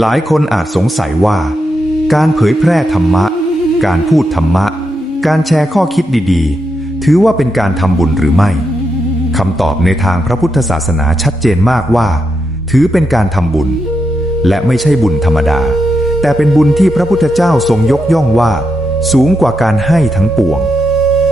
หลายคนอาจสงสัยว่า การเผยแพร่ธรรมะ การพูดธรรมะ การแชร์ข้อคิดดีๆ ถือว่าเป็นการทำบุญหรือไม่คำตอบในทางพระพุทธศาสนาชัดเจนมากว่า ถือเป็นการทำบุญ และไม่ใช่บุญธรรมดา แต่เป็นบุญที่พระพุทธเจ้าทรงยกย่องว่า สูงกว่าการให้ทั้งปวง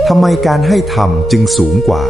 ทำไมการให้ธรรมจึงสูงกว่า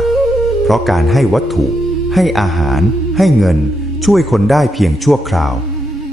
เพราะการให้วัตถุ ให้อาหาร ให้เงิน ช่วยคนได้เพียงชั่วคราว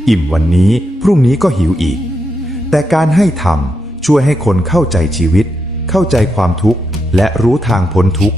อิ่มวันนี้พรุ่งนี้ก็หิวอีก แต่การให้ธรรมช่วยให้คนเข้าใจชีวิต เข้าใจความทุกข์ และรู้ทางพ้นทุกข์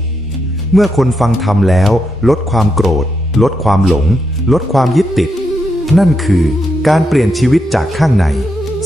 เมื่อคนฟังธรรมแล้ว ลดความโกรธ ลดความหลง ลดความยึดติด นั่นคือการเปลี่ยนชีวิตจากข้างใน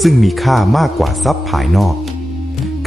ซึ่งมีค่ามากกว่าทรัพย์ภายนอก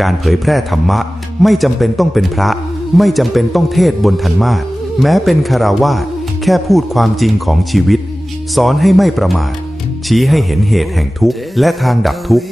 การเผยแพร่ธรรมะไม่จำเป็นต้องเป็นพระ ไม่จำเป็นต้องเทศบนธันมาศแม้เป็นคาราวาสแค่พูดความจริงของชีวิต สอนให้ไม่ประมาท ชี้ให้เห็นเหตุแห่งทุกข์และทางดับทุกข์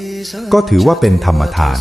ก็ถือว่าเป็นธรรมทาน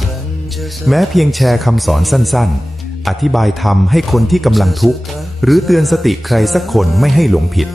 แม้เพียงแชร์คำสอนสั้นๆ อธิบายธรรมให้คนที่กำลังทุกข์ หรือเตือนสติใครสักคนไม่ให้หลงผิด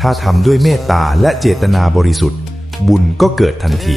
ถ้าทำด้วยเมตตาและเจตนาบริสุทธิ์ บุญก็เกิดทันที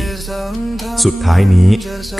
สุดท้ายนี้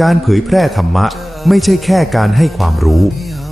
การเผยแพร่ธรรมะไม่ใช่แค่การให้ความรู้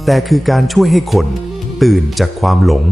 แต่คือการช่วยให้คนตื่นจากความหลง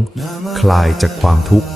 คลายจากความทุกข์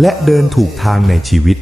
และเดินถูกทางในชีวิต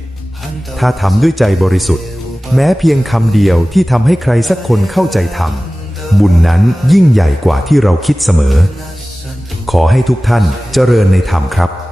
ถ้าทำด้วยใจบริสุทธิ์ แม้เพียงคำเดียวที่ทำให้ใครสักคนเข้าใจธรรม บุญนั้นยิ่งใหญ่กว่าที่เราคิดเสมอ ขอให้ทุกท่านเจริญในธรรมครับ